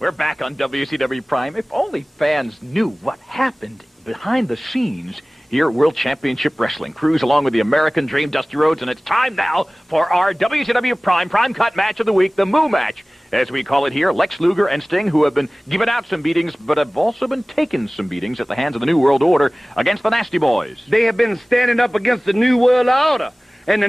We're back on WCW Prime. If only fans knew what happened behind the scenes here at World Championship Wrestling. Cruise along with the American Dream, Dusty Rhodes, and it's time now for our WCW Prime Prime Cut match of the week, the Moo Match. As we call it here, Lex Luger and Sting, who have been giving out some beatings, but have also been taking some beatings at the hands of the New World Order against the Nasty Boys. They have been standing up against the New World Order. And the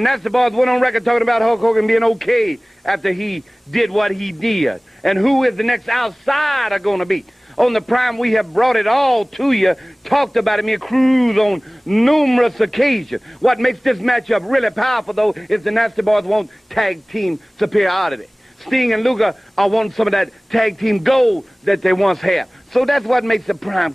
Nasty Boys went on record talking about Hulk Hogan being okay after he did what he did. And who is the next outsider going to be? On the Prime, we have brought it all to you, talked about it, me and Cruise on numerous occasions. What makes this matchup really powerful, though, is the Nasty Boys want tag team superiority. Sting and Luger are wanting some of that tag team gold that they once had. So that's what makes the Prime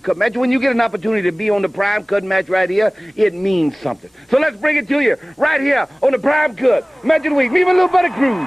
Cut match. When you get an opportunity to be on the Prime Cut match right here, it means something. So let's bring it to you right here on the Prime Cut match of the week. Me and my little buddy Cruise.